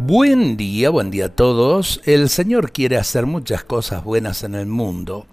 Buen día, buen día a todos. El Señor quiere hacer muchas cosas buenas en el mundo.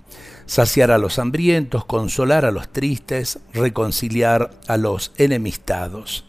Saciar a los hambrientos, consolar a los tristes, reconciliar a los enemistados.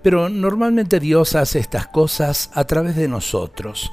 Pero normalmente Dios hace estas cosas a través de nosotros.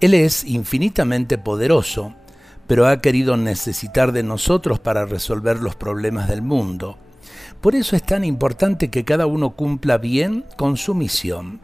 Él es infinitamente poderoso, pero ha querido necesitar de nosotros para resolver los problemas del mundo. Por eso es tan importante que cada uno cumpla bien con su misión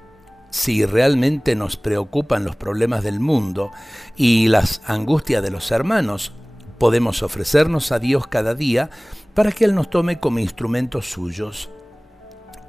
si realmente nos preocupan los problemas del mundo y las angustias de los hermanos, podemos ofrecernos a Dios cada día para que Él nos tome como instrumentos suyos.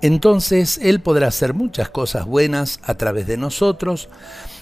Entonces Él podrá hacer muchas cosas buenas a través de nosotros,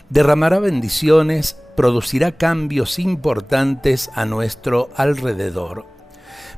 derramará bendiciones, producirá cambios importantes a nuestro alrededor.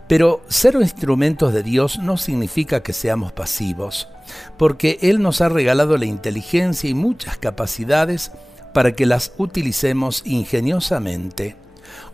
Pero ser instrumentos de Dios no significa que seamos pasivos, porque Él nos ha regalado la inteligencia y muchas capacidades para que las utilicemos ingeniosamente.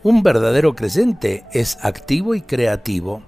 Un verdadero creyente es activo y creativo.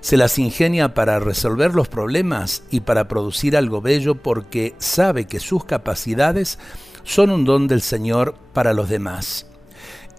Se las ingenia para resolver los problemas y para producir algo bello porque sabe que sus capacidades son un don del Señor para los demás.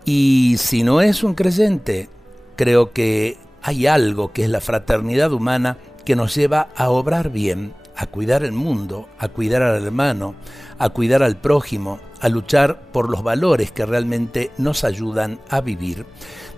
Y si no es un creyente, creo que hay algo que es la fraternidad humana que nos lleva a obrar bien, a cuidar el mundo, a cuidar al hermano, a cuidar al prójimo, a luchar por los valores que realmente nos ayudan a vivir.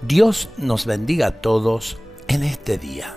Dios nos bendiga a todos en este día.